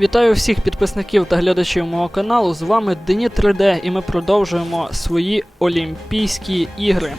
Вітаю всіх підписників та глядачів мого каналу. З вами Дені 3D і ми продовжуємо свої Олімпійські ігри.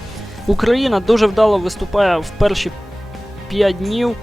Україна дуже вдало виступає в перші 5 днів.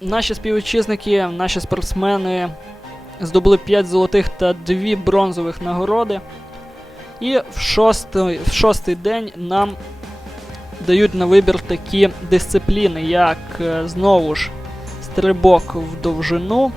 Наші співвітчизники, наші спортсмени здобули 5 золотих та 2 бронзових нагороди. І в шостий, в шостий день нам дають на вибір такі дисципліни, як е, знову ж стрибок в довжину,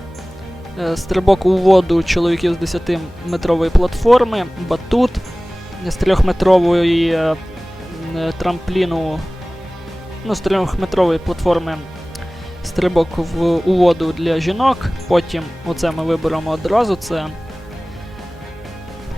стрибок у воду чоловіків з 10-метрової платформи, батут з 3-метрової е, трампліну, ну, з 3-метрової платформи стрибок в, у воду для жінок. Потім оце ми виберемо одразу. Це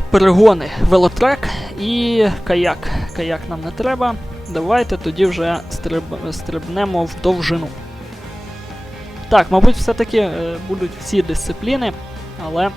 перегони велотрек і каяк. Каяк нам не треба. Давайте тоді вже стриб... стрибнемо в довжину. Так, мабуть, все-таки е, будуть всі дисципліни, але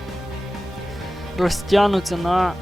розтягнуться на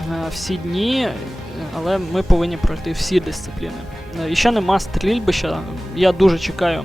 е, всі дні, але ми повинні пройти всі дисципліни. Е, І ще нема стрільбища. Я дуже чекаю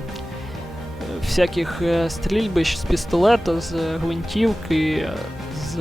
всяких стрільбищ з пістолета, з гвинтівки, з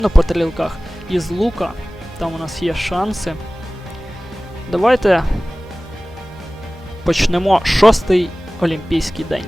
ну, по стрілках і з лука. Там у нас є шанси. Давайте почнемо шостий Олімпійський день.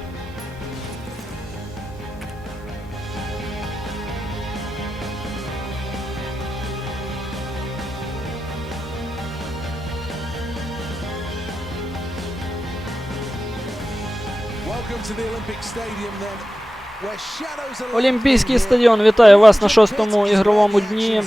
Олімпійський стадіон вітає вас на шостому ігровому дні.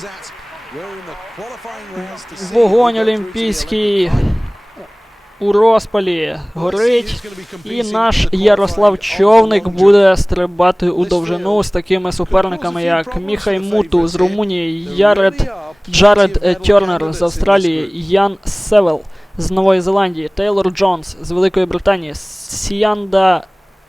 Вогонь олімпійський. У розпалі горить. І наш Ярослав Човник буде стрибати у довжину з такими суперниками, як Міхай Муту з Румунії. Яред Джаред Тернер з Австралії. Ян Севел з Нової Зеландії, Тейлор Джонс з Великої Британії, Сіянда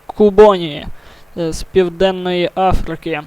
Кубоні е, з Південної Африки,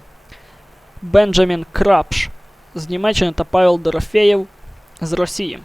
Бенджамін Крапш з Німеччини та Павел Дорофеєв з Росії.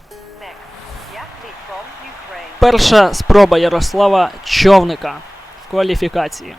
Перша спроба Ярослава Човника в кваліфікації.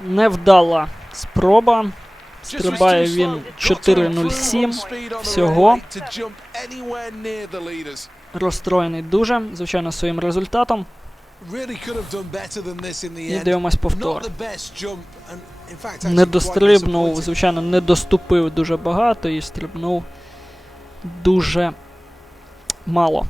Невдала спроба. Стрибає він 4.07 всього. Розстроєний дуже, звичайно, своїм результатом. І дивимось повтор. Не дострибнув, звичайно, не доступив дуже багато і стрибнув дуже мало.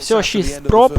Всього шість спроб.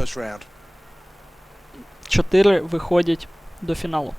Чотири виходять до фіналу.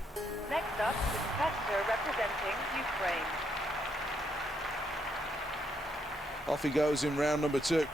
Off he goes in round number two.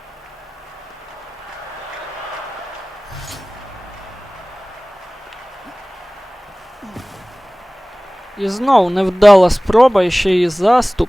І знову невдала спроба, і ще і заступ.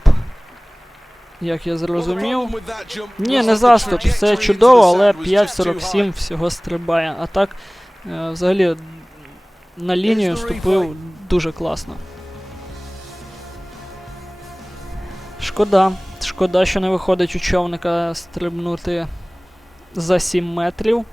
Як я зрозумів. Ні, не заступ, все чудово, але 5.47 всього стрибає. А так, е, взагалі, на лінію ступив дуже класно. Шкода. Шкода, що не виходить у човника стрибнути за 7 метрів.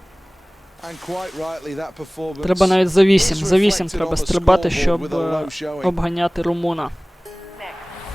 Треба навіть за 8. За 8 треба стрибати, щоб е, обганяти румуна.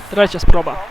Третя спроба.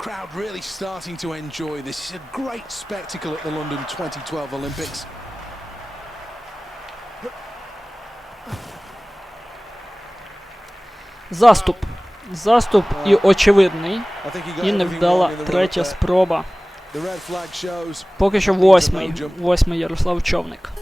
Crowd really starting to enjoy this. It's a great spectacle at the London 2012 Olympics. Заступ. Заступ і очевидний. І невдала третя спроба. The red flag shows Поки що восьмий. Восьмий Ярослав Човник.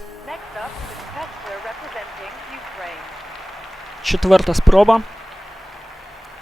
Четверта спроба.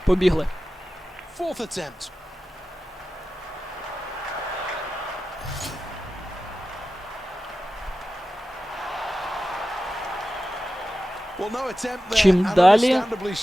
Побігли. fourth attempt. Well, no attempt there, Чим далі.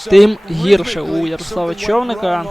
Тим гірше у Ярослава Човника.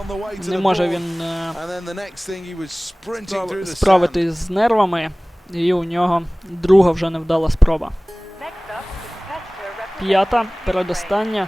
Не може він е, And then the next thing he was sprinting through справ- the sand. справитись з нервами, і у нього друга вже невдала спроба. П'ята, передостання.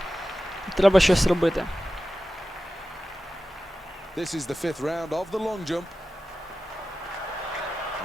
Треба щось робити. This is the fifth round of the long jump.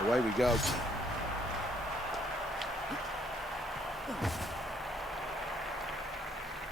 Away we go.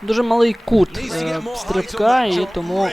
Дуже малий кут е, стрибка, і тому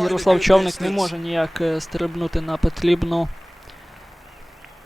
Ярослав Човник не може ніяк е, стрибнути на потрібну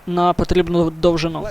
на потрібну довжину.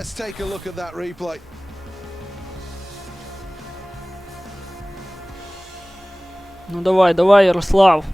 Ну давай, давай, Ярослав.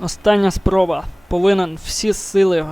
Остання спроба. Повинен всі сили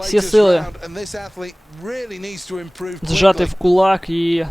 Всі сили зжати в кулак і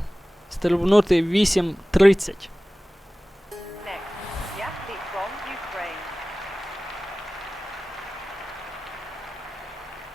стрибнути 8.30.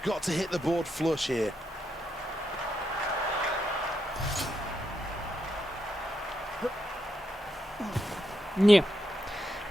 Got to hit the board flush here. Ні.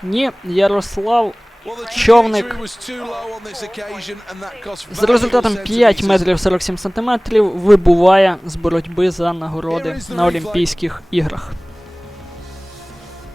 Ні, Ярослав Човник з результатом 5 метрів 47 сантиметрів вибуває з боротьби за нагороди на Олімпійських іграх.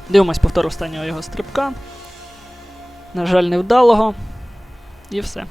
Дивимось повтор останнього його стрибка. На жаль, невдалого. І все.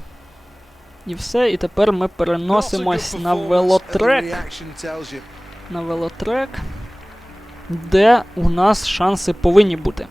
І все. І тепер ми переносимось на велотрек. На велотрек, де у нас шанси повинні бути.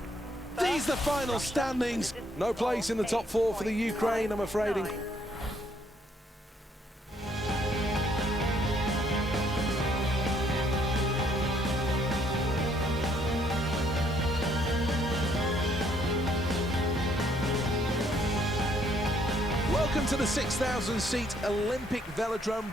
These the final standings. No place in the top four for the Ukraine, I'm afraid.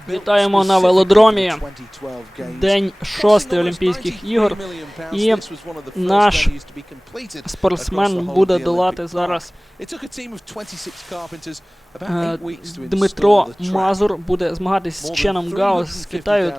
Вітаємо на велодромі. for the 2012 Games. День шостий Олімпійських ігор. І наш Спортсмен буде долати зараз е, Дмитро Мазур буде змагатись з Ченом Гао з Китаю,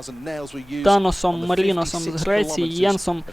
Таносом Маріносом з Греції, Єнсом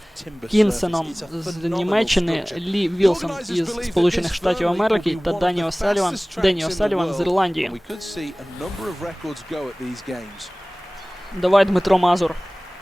Кінсеном з Німеччини, Лі Вілсон із Сполучених Штатів Америки та Дані О'Саліван, Дені О'Саліван з Ірландії. Давай, Дмитро Мазур.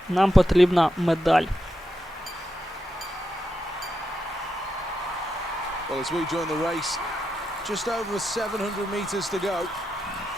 Нам потрібна медаль. Well, as we join the race, just over 700 meters to go.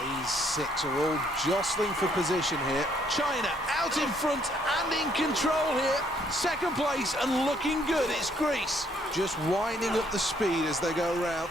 These six are all jostling for position here. China out in front and in control here. Second place and looking good. It's Greece. Just winding up the speed as they go round.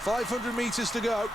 500 meters to go.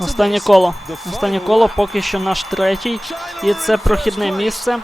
Останнє коло. Останнє коло поки що наш третій. І це прохідне місце.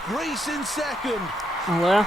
Але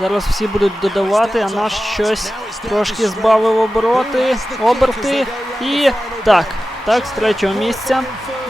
зараз всі будуть додавати, а наш щось трошки збавив обороти, оберти. І так, так, з третього місця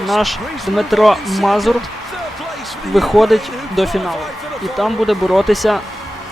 наш Дмитро Мазур виходить до фіналу. І там буде боротися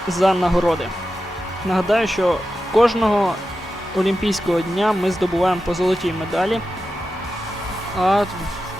за нагороди. Нагадаю, що кожного олімпійського дня ми здобуваємо по золотій медалі. А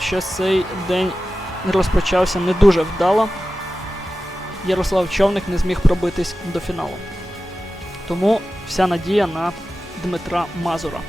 щось цей день розпочався не дуже вдало. Ярослав Човник не зміг пробитись до фіналу. Тому вся надія на Дмитра Мазура.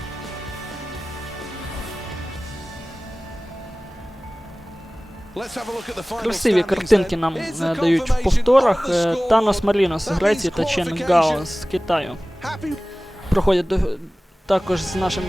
Красиві картинки нам е, дають в повторах. Е, Танос Марінос з Греції та Чен Гао з Китаю проходять до, також з нашим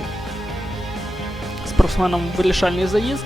спортсменом вирішальний заїзд.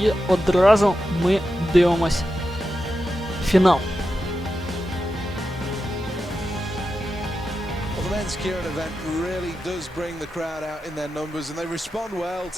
І одразу ми дивимось фінал.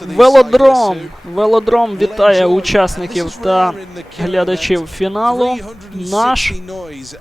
Велодром! Велодром вітає учасників та глядачів фіналу. Наш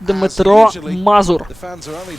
Дмитро Мазур.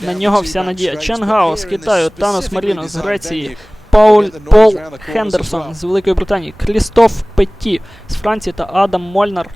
На нього вся надія. Чен Гао з Китаю, Танос Маріно з Греції, Пауль Пол Хендерсон з Великої Британії, Крістоф Петті з Франції та Адам Мольнар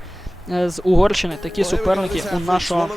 е, з Угорщини. Такі суперники у нашого,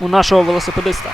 у нашого велосипедиста.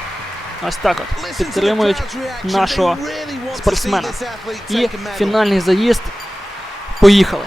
Ось так от підтримують нашого спортсмена. І фінальний заїзд. Поїхали.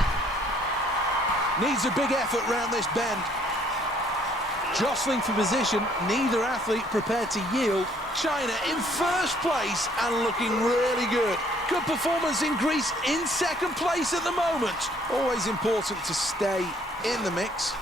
Jostling for position, neither athlete prepared to yield. China in first place and looking really good. good performance in Greece in second place at the moment. Always important to stay in the mix.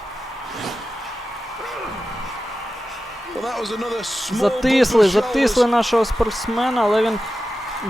Затисли, затисли нашого спортсмена, але він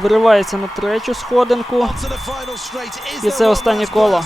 виривається на третю сходинку. І це останнє коло.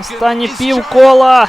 Останні пів кола.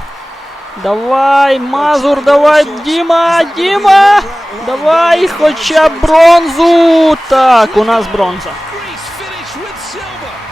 Давай, Мазур, давай, Діма, Діма! Давай, хоча б бронзу! Так, у нас бронза.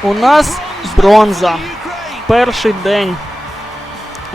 У нас бронза. Перший день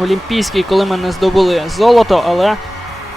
олімпійський, коли ми не здобули золото, але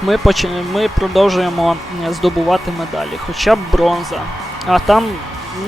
ми, поч... ми продовжуємо здобувати медалі, хоча б бронза. А там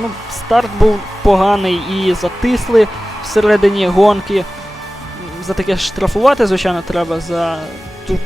ну, старт був поганий і затисли всередині гонки. За таке штрафувати, звичайно, треба. За тут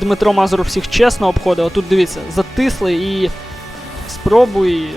Дмитро Мазур всіх чесно обходив, а тут дивіться, затисли і спробуй е,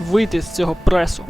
вийти з цього пресу.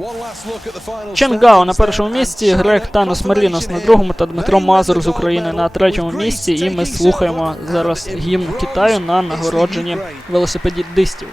Ченгао на першому місці, China Танос Марінос на другому та. Дмитро Мазур з України на третьому місці. І ми слухаємо зараз гімн Китаю на нагородженні Ukraine. велосипедистів.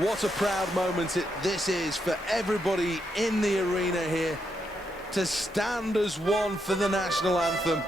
What a proud moment it, this is for everybody in the arena here to stand as one for the national anthem.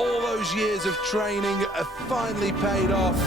All those years of training have finally paid off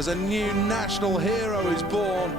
as a new national hero is born.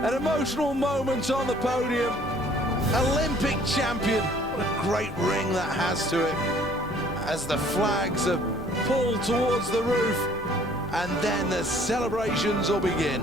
An emotional moment on the podium. Olympic champion. What a great ring that has to it. As the flags are pulled towards the roof, and then the celebrations will begin.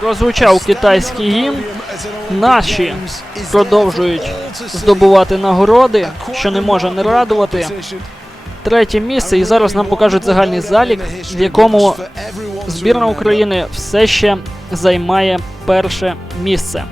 Прозвучав китайський гімн. Наші продовжують здобувати нагороди, що не може не радувати. Третє місце, і зараз нам покажуть загальний залік, в якому збірна України все ще займає перше місце.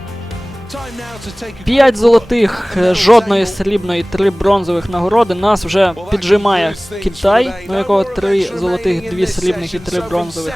П'ять золотих, е, жодної срібної, три бронзових нагороди. Нас вже піджимає Китай, у якого три золотих, дві срібних і три бронзових.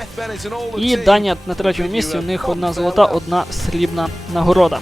І Данія на третьому місці. У них одна золота, одна срібна нагорода.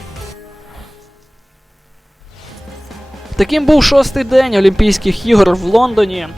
Таким був шостий день Олімпійських ігор в Лондоні.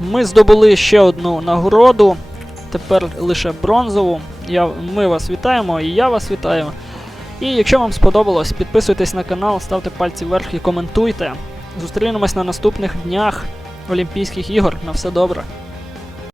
Ми здобули ще одну нагороду. Тепер лише бронзову. Я, ми вас вітаємо і я вас вітаю. І якщо вам сподобалось, підписуйтесь на канал, ставте пальці вверх і коментуйте. Зустрінемось на наступних днях Олімпійських ігор. На все добре.